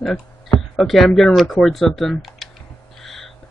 Okay, I'm gonna record something.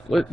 What?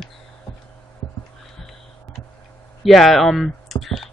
Yeah, um,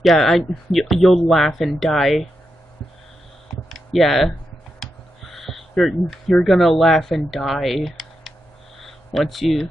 yeah, I, you, you'll laugh and die. Yeah. You're, you're gonna laugh and die. Once you...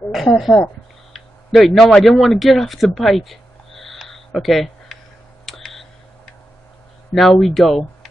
Wait, no, I didn't want to get off the bike. Okay. Now we go.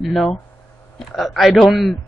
No. I don't